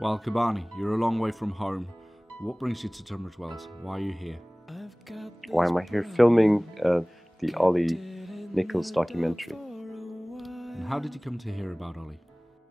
Wael Kabbani, you're a long way from home. What brings you to Tunbridge Wells? Why are you here? Why am I here filming uh, the Ollie Nicholls documentary? And how did you come to hear about Ollie?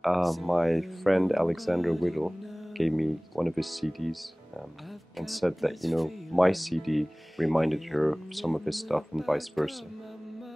Uh, my friend Alexandra Whittle gave me one of his CDs um, and said that, you know, my CD reminded her of some of his stuff and vice versa.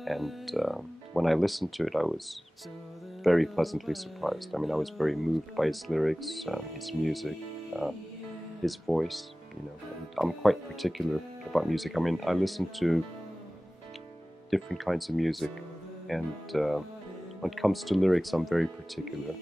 And um, when I listened to it, I was very pleasantly surprised. I mean, I was very moved by his lyrics, um, his music, uh, his voice. You know, and I'm quite particular about music. I mean, I listen to different kinds of music, and uh, when it comes to lyrics, I'm very particular.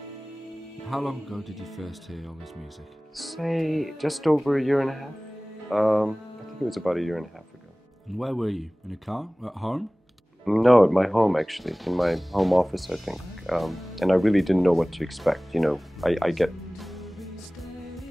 How long ago did you first hear Ollie's music? Say just over a year and a half. Um, I think it was about a year and a half ago. And where were you? In a car? At home? No, at my home actually, in my home office, I think. Um, and I really didn't know what to expect. You know, I, I get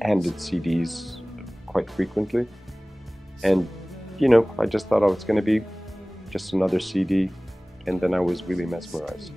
handed CDs quite frequently, and you know, I just thought I was going to be just another CD, and then I was really mesmerized.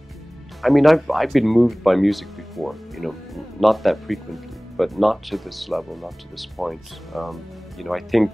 I mean, I've I've been moved by music before. You know, not that frequently, but not to this level, not to this point. Um, you know, I think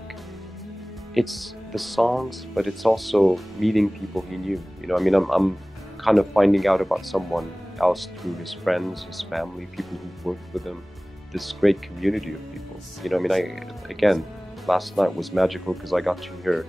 it's the songs, but it's also meeting people he knew. You know, I mean, I'm, I'm kind of finding out about someone else through his friends, his family, people who've worked with him, this great community of people. You know, I mean, I again, last night was magical because I got to hear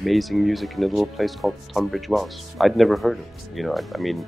amazing music in a little place called Tunbridge Wells. I'd never heard of, you know, I, I mean,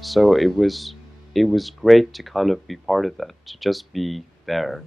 so it was, it was great to kind of be part of that, to just be there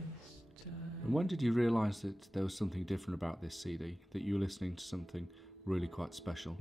and when did you realise that there was something different about this CD, that you were listening to something really quite special?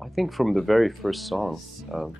I think from the very first song, um,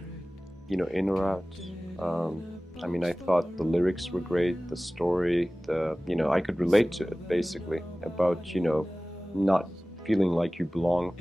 you know, In or Out. Um, I mean, I thought the lyrics were great, the story, the, you know, I could relate to it basically about, you know, not feeling like you belong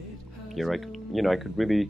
here. I could, you know, I could really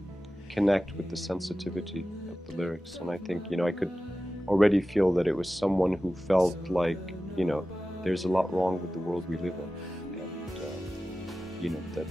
connect with the sensitivity the lyrics. And I think, you know, I could already feel that it was someone who felt like, you know, there's a lot wrong with the world we live in. And, uh, you know, that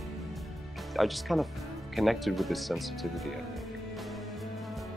I just kind of connected with this sensitivity, I think.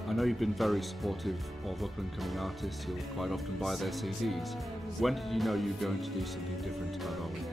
I know you've been very supportive of up and coming artists. You'll quite often buy their CDs. When did you know you were going to do something different about Ollie?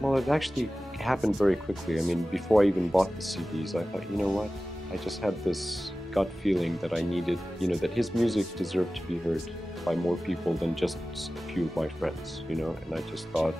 Well, it actually happened very quickly. I mean, before I even bought the CDs, I thought, you know what? I just had this gut feeling that I needed, you know, that his music deserved to be heard by more people than just a few of my friends, you know, and I just thought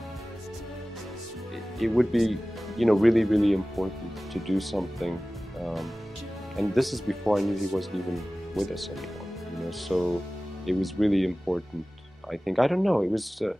it, it would be, you know, really, really important to do something. Um, and this is before I knew he wasn't even with us anymore, you know, so it was really important. I think, I don't know, it was uh,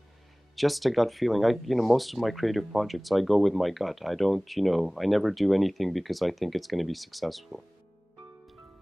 just a gut feeling. I, you know, most of my creative projects, I go with my gut. I don't, you know, I never do anything because I think it's going to be successful.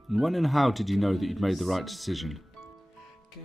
And when and how did you know that you'd made the right decision?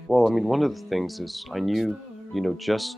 Well, I mean, one of the things is I knew, you know, just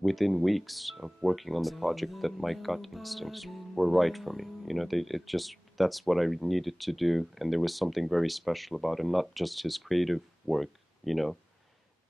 within weeks of working on the project that my gut instincts were right for me. You know, they, it just that's what I needed to do, and there was something very special about him, not just his creative work, you know,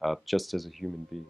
uh, just as a human being.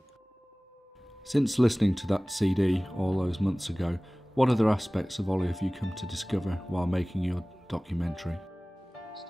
Since listening to that CD all those months ago, what other aspects of Ollie have you come to discover while making your documentary?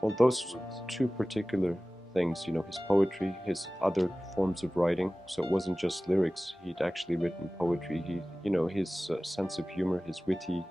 Well, those two particular things, you know, his poetry, his other forms of writing. So it wasn't just lyrics. He'd actually written poetry. He, you know, his uh, sense of humor, his witty,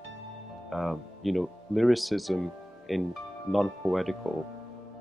um, you know, lyricism in non-poetical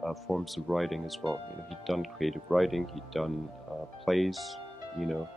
uh, forms of writing as well. You know, he'd done creative writing. He'd done uh, plays. You know,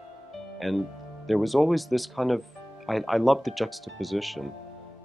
and there was always this kind of. I, I love the juxtaposition.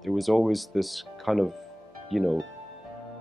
There was always this kind of, you know,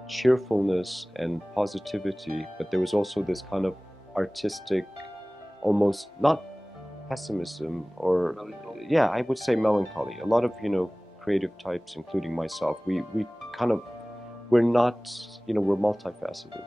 cheerfulness and positivity, but there was also this kind of artistic, almost not pessimism or melancholy. yeah, I would say melancholy. A lot of you know creative types, including myself, we we kind of we're not you know we're multifaceted.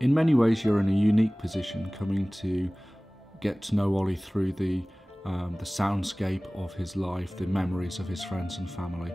In many ways, you're in a unique position, coming to get to know Ollie through the um, the soundscape of his life, the memories of his friends and family.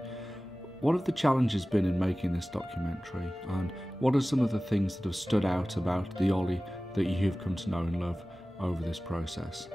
What have the challenges been in making this documentary, and what are some of the things that have stood out about the Ollie that you have come to know and love over this process?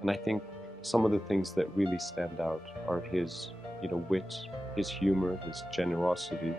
And I think some of the things that really stand out are his, you know, wit, his humor, his generosity,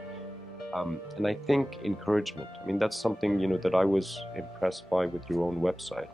um, and I think encouragement. I mean, that's something you know that I was impressed by with your own website.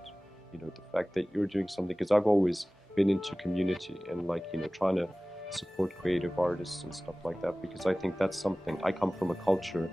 You know, the fact that you're doing something because I've always been into community and like you know trying to support creative artists and stuff like that because I think that's something I come from a culture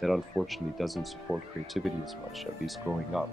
that unfortunately doesn't support creativity as much, at least growing up.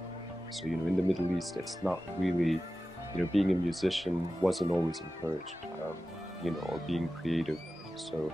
So, you know, in the Middle East, it's not really, you know, being a musician wasn't always encouraged, um, you know, or being creative. So,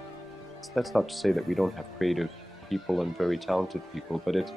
that's not to say that we don't have creative people and very talented people, but it's,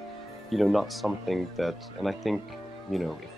you know, not something that, and I think, you know, if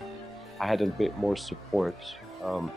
I had a bit more support um,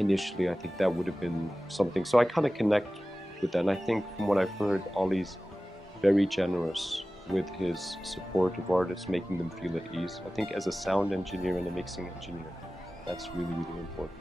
initially, I think that would have been something. So I kind of connect with that. And I think from what I've heard, Ollie's very generous with his support of artists, making them feel at ease. I think as a sound engineer and a mixing engineer, that's really, really important.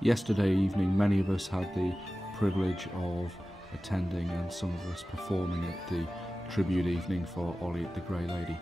Yesterday evening, many of us had the privilege of attending and some of us performing at the tribute evening for Ollie at the Grey Lady.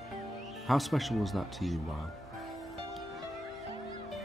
How special was that to you, Wael?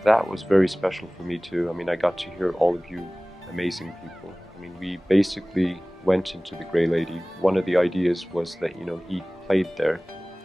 That was very special for me too. I mean, I got to hear all of you amazing people. I mean, we basically went into the Grey Lady. One of the ideas was that, you know, he played there.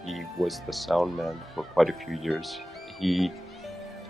He was the sound man for quite a few years. He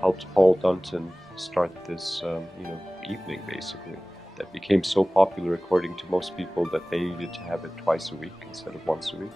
helped Paul Dunton start this, um, you know, evening basically that became so popular according to most people that they needed to have it twice a week instead of once a week.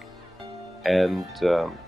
And um,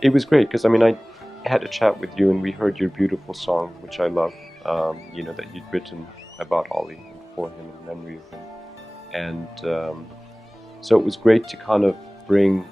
it was great because I mean I had a chat with you and we heard your beautiful song, which I love. Um, you know that you'd written about Ollie and for him in memory of him, and um, so it was great to kind of bring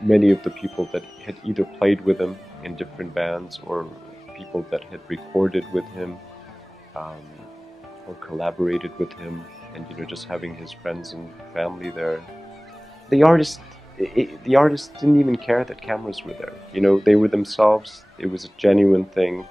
many of the people that had either played with him in different bands or people that had recorded with him. Um, or collaborated with him, and you know, just having his friends and family there. The artist, it, the artist didn't even care that cameras were there. You know, they were themselves. It was a genuine thing,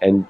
and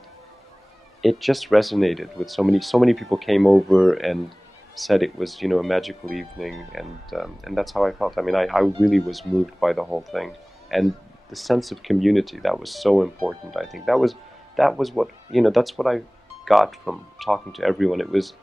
it just resonated with so many. So many people came over and said it was, you know, a magical evening, and um, and that's how I felt. I mean, I, I really was moved by the whole thing, and the sense of community that was so important. I think that was that was what you know. That's what I got from talking to everyone. It was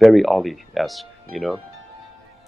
very Ollie-esque, you know.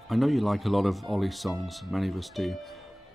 I know you like a lot of Ollie songs, many of us do.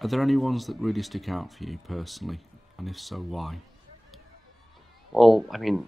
Are there any ones that really stick out for you personally? And if so, why? Well, I mean,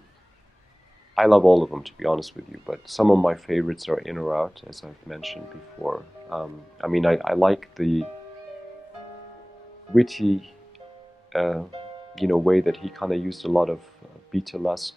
I love all of them, to be honest with you, but some of my favorites are In or Out, as I've mentioned before. Um, I mean, I, I, like the witty, uh, you know, way that he kind of used a lot of uh, Beatlesque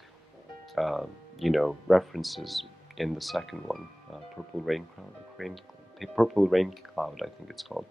uh, you know, references in the second one, uh, Purple Rain Cloud, rain, Purple Rain Cloud, I think it's called.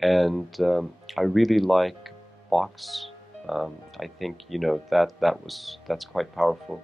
And um, I really like Box. Um, I think you know that that was that's quite powerful.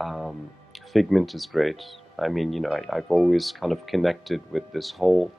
Um, Figment is great. I mean, you know, I, have always kind of connected with this whole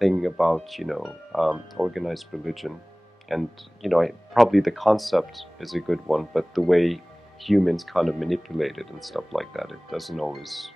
thing about you know um, organized religion, and you know, I, probably the concept is a good one, but the way humans kind of manipulate it and stuff like that. It doesn't always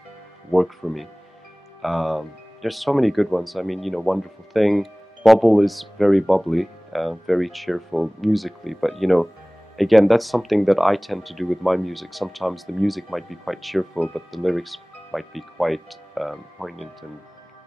work for me. Um, there's so many good ones. I mean, you know, Wonderful Thing. Bubble is very bubbly, uh, very cheerful musically, but you know, again, that's something that I tend to do with my music. Sometimes the music might be quite cheerful, but the lyrics might be quite um, poignant and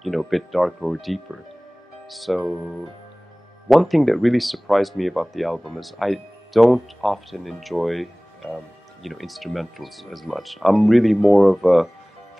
you know, a bit darker or deeper. So, one thing that really surprised me about the album is I don't often enjoy um, you know instrumentals as much. I'm really more of a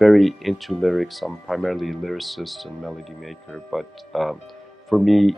very into lyrics. I'm primarily a lyricist and melody maker, but um, for me,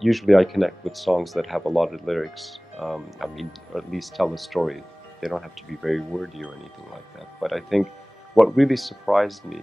usually I connect with songs that have a lot of lyrics. Um, I mean, or at least tell a story. They don't have to be very wordy or anything like that. But I think what really surprised me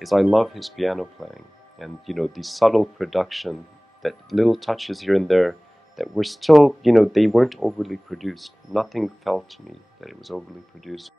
is I love his piano playing and you know the subtle production, that little touches here and there that were still, you know, they weren't overly produced. Nothing felt to me that it was overly produced.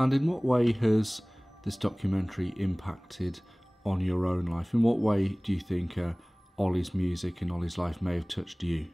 And in what way has this documentary impacted on your own life? In what way do you think uh, Ollie's music and Ollie's life may have touched you?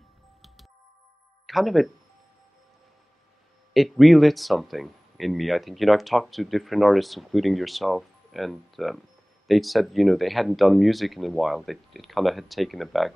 Kind of it. It relit something in me. I think you know I've talked to different artists, including yourself, and um, they said you know they hadn't done music in a while. They it kind of had taken a back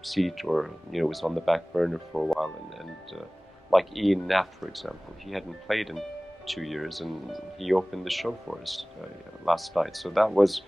seat or you know was on the back burner for a while and, and uh, like Ian Neff, for example. He hadn't played in two years, and he opened the show for us uh, last night. So that was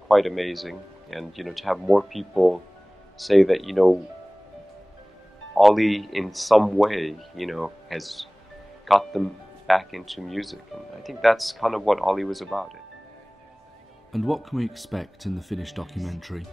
quite amazing, and you know to have more people say that you know Ollie in some way you know has got them back into music, and I think that's kind of what Ollie was about. It. And what can we expect in the finished documentary?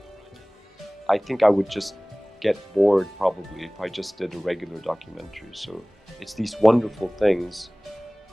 I think I would just get bored probably if I just did a regular documentary. So it's these wonderful things,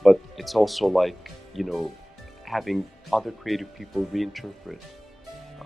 but it's also like, you know, having other creative people reinterpret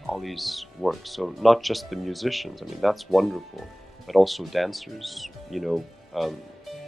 Ollie's work. So not just the musicians, I mean, that's wonderful, but also dancers, you know, um,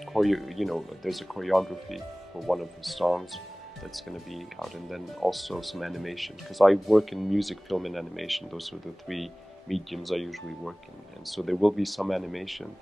choreo, you know, there's a choreography for one of his songs that's going to be out, and then also some animation, because I work in music, film, and animation. Those are the three mediums I usually work in. And so there will be some animation,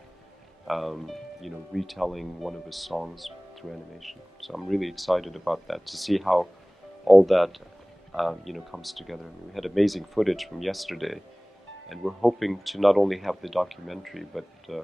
um, you know, retelling one of his songs animation. So I'm really excited about that to see how all that, um, you know, comes together. I mean, we had amazing footage from yesterday, and we're hoping to not only have the documentary, but uh,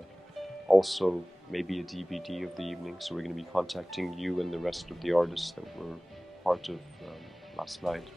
also maybe a DVD of the evening. So we're going to be contacting you and the rest of the artists that were part of um, last night,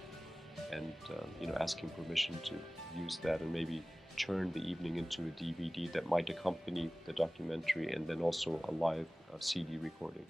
and uh, you know, asking permission to use that and maybe turn the evening into a DVD that might accompany the documentary and then also a live uh, CD recording.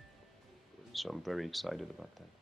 So I'm very excited about that.